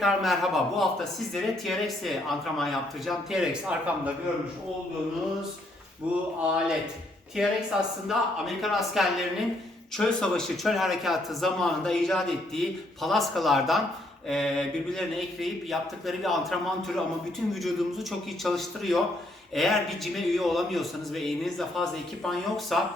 tekrar merhaba. Bu hafta sizlere TRX ile antrenman yaptıracağım. TRX arkamda görmüş olduğunuz bu alet. TRX aslında Amerikan askerlerinin çöl savaşı, çöl harekatı zamanında icat ettiği palaskalardan e, birbirlerine ekleyip yaptıkları bir antrenman türü ama bütün vücudumuzu çok iyi çalıştırıyor. Eğer bir cime üye olamıyorsanız ve elinizde fazla ekipman yoksa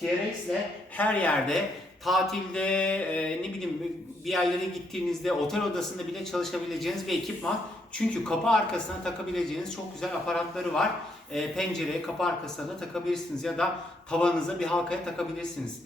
TRX ile her yerde tatilde e, ne bileyim bir yerlere gittiğinizde otel odasında bile çalışabileceğiniz bir ekipman. Çünkü kapı arkasına takabileceğiniz çok güzel aparatları var. E, pencereye kapı arkasına da takabilirsiniz ya da tavanınıza bir halkaya takabilirsiniz.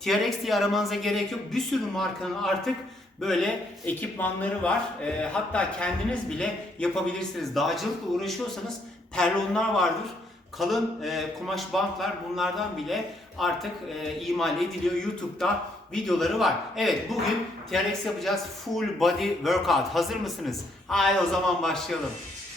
TRX diye aramanıza gerek yok. Bir sürü markanın artık böyle ekipmanları var. E, hatta kendiniz bile yapabilirsiniz. Dağcılıkla uğraşıyorsanız perlonlar vardır. Kalın e, kumaş bantlar bunlardan bile artık e, imal ediliyor. YouTube'da videoları var. Evet bugün TRX yapacağız. Full body workout. Hazır mısınız? Haydi o zaman başlayalım.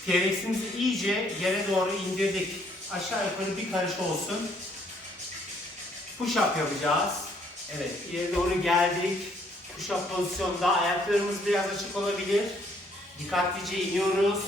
TRX'imizi iyice yere doğru indirdik. Aşağı yukarı bir karış olsun. Push up yapacağız. Evet ileri doğru geldik. Push up pozisyonda ayaklarımız biraz açık olabilir. Dikkatlice iniyoruz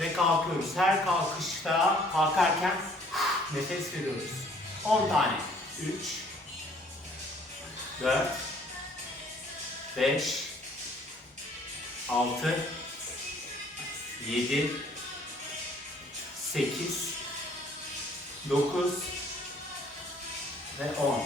ve kalkıyoruz. Her kalkışta kalkarken nefes veriyoruz. 10 tane. 3 4 5 6 7 8 9 ve 10.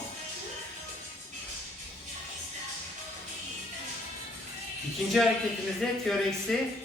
İkinci hareketimizde TRX'i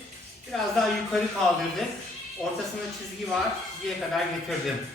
biraz daha yukarı kaldırdık. Ortasında çizgi var. Çizgiye kadar getirdim.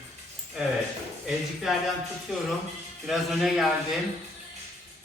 Evet. Elciklerden tutuyorum. Biraz öne geldim.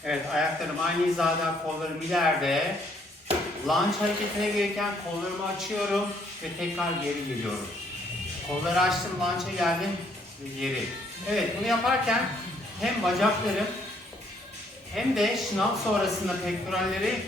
Evet ayaklarım aynı hizada, kollarım ileride. Lunge hareketine gelirken kollarımı açıyorum ve tekrar geri geliyorum. Kolları açtım, lunge'a geldim ve geri. Evet bunu yaparken hem bacaklarım hem de şınav sonrasında pektoralleri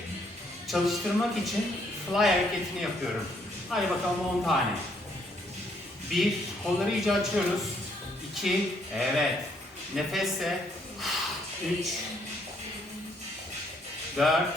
çalıştırmak için fly hareketini yapıyorum. Hadi bakalım 10 tane. 1. Kolları iyice açıyoruz. 2. Evet. Nefesle. 3. 4.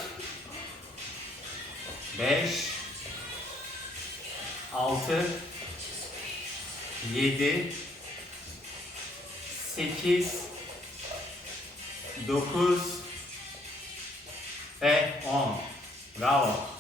5. 6. 7. 8. 9. Ve 10. Bravo.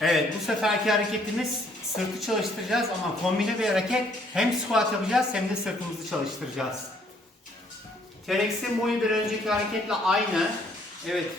Evet bu seferki hareketimiz sırtı çalıştıracağız ama kombine bir hareket hem squat yapacağız hem de sırtımızı çalıştıracağız. TRX'in boyu bir önceki hareketle aynı. Evet.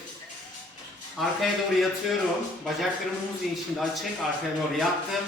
Arkaya doğru yatıyorum. Bacaklarım omuz inişinde açık. Arkaya doğru yattım.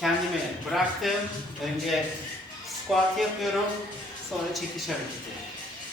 Kendimi bıraktım. Önce squat yapıyorum. Sonra çekiş hareketi.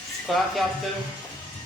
Squat yaptım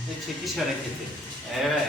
ve çekiş hareketi. Evet.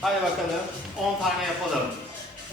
Hadi bakalım 10 tane yapalım.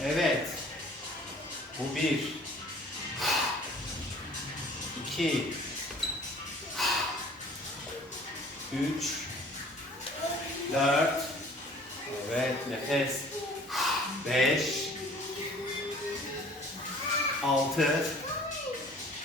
Evet. Bu bir. İki. Üç. Dört. Evet nefes. Beş. Altı.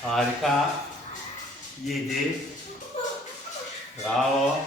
Harika. Yedi. Bravo.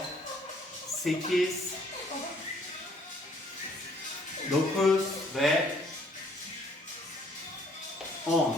Sekiz. 9 ve 10.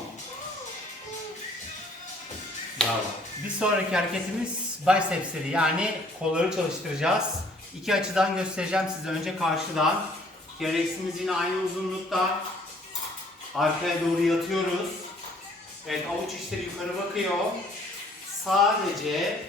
Bravo. Bir sonraki hareketimiz bicepsleri yani kolları çalıştıracağız. İki açıdan göstereceğim size. Önce karşıdan. TRX'imiz yine aynı uzunlukta. Arkaya doğru yatıyoruz. Evet avuç içleri yukarı bakıyor. Sadece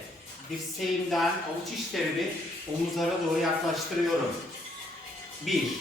dirseğimden avuç içlerimi omuzlara doğru yaklaştırıyorum. 1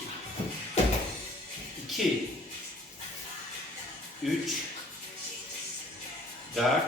2 3 4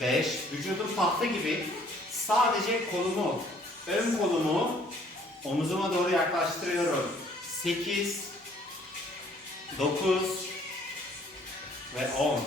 5 Vücudum tahta gibi sadece kolumu, ön kolumu omuzuma doğru yaklaştırıyorum. 8 9 ve 10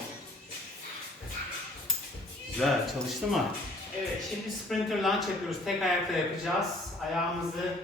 Güzel, çalıştı mı? Evet, şimdi sprinter lunge yapıyoruz. Tek ayakta yapacağız. Ayağımızı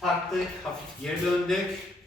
taktık, hafif geri döndük.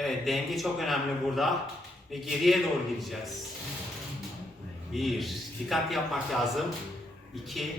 Evet, denge çok önemli burada. Ve geriye doğru gideceğiz. Bir, dikkat yapmak lazım. İki,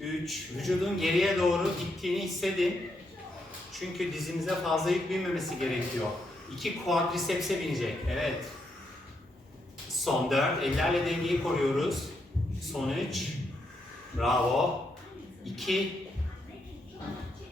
üç, vücudun geriye doğru gittiğini hissedin. Çünkü dizimize fazla yük binmemesi gerekiyor. İki quadriceps'e binecek. Evet. Son 4. Ellerle dengeyi koruyoruz. Son 3. Bravo. 2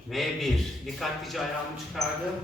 ve 1. Dikkatlice ayağımı çıkardım.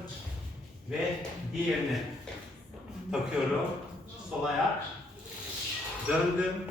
Ve diğerini takıyorum. Sol ayak. Döndüm.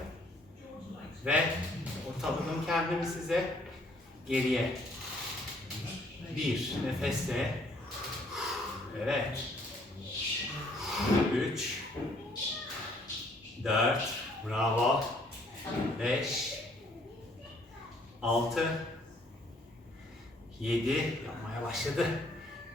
Ve ortaladım kendimi size. Geriye. Bir. Nefesle. Evet. Üç. Dört. Bravo. Beş. Altı. Yedi. Yapmaya başladı.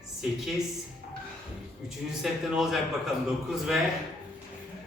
Sekiz. Üçüncü sette ne olacak bakalım. Dokuz ve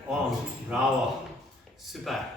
on. Bravo. Süper.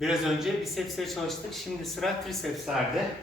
Biraz önce bisepsleri çalıştık. Şimdi sıra tricepslerde.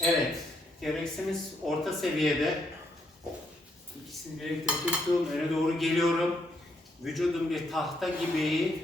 Evet. TRX'imiz orta seviyede. İkisini birlikte tuttum. Öne doğru geliyorum. Vücudum bir tahta gibi.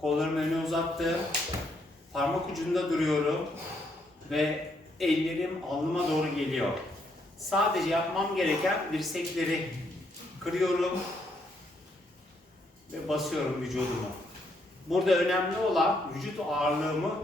Kollarımı öne uzattım. Parmak ucunda duruyorum. Ve ellerim alnıma doğru geliyor. Sadece yapmam gereken dirsekleri kırıyorum ve basıyorum vücudumu. Burada önemli olan vücut ağırlığımı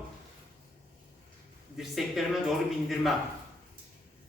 dirseklerime doğru bindirmem.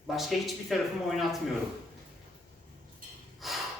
Başka hiçbir tarafımı oynatmıyorum.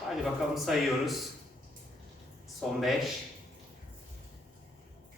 Hadi bakalım sayıyoruz. Son 5.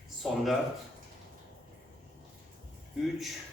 Son 4. 3.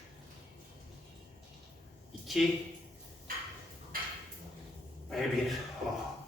2. Ve 1. Oh.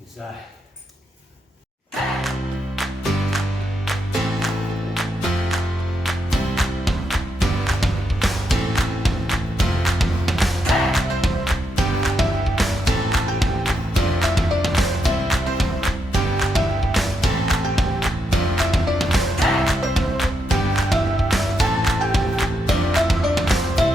Güzel.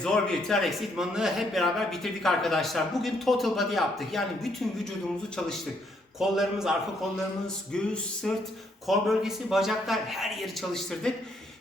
Zor bir TRX idmanını hep beraber bitirdik arkadaşlar. Bugün total body yaptık. Yani bütün vücudumuzu çalıştık. Kollarımız, arka kollarımız, göğüs, sırt, kol bölgesi, bacaklar her yeri çalıştırdık.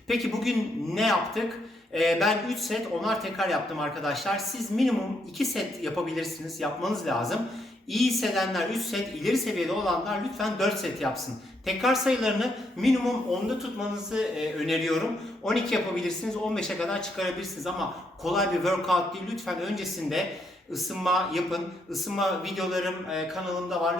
Peki bugün ne yaptık? Ee, ben 3 set 10'ar tekrar yaptım arkadaşlar. Siz minimum 2 set yapabilirsiniz. Yapmanız lazım. İyi hissedenler 3 set, ileri seviyede olanlar lütfen 4 set yapsın. Tekrar sayılarını minimum 10'da tutmanızı e, öneriyorum. 12 yapabilirsiniz, 15'e kadar çıkarabilirsiniz ama kolay bir workout değil. Lütfen öncesinde ısınma yapın. Isınma videolarım e, kanalımda var.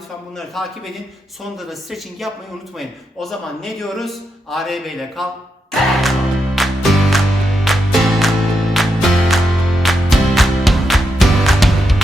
Lütfen bunları takip edin. Sonunda da stretching yapmayı unutmayın. O zaman ne diyoruz? ARB ile kal.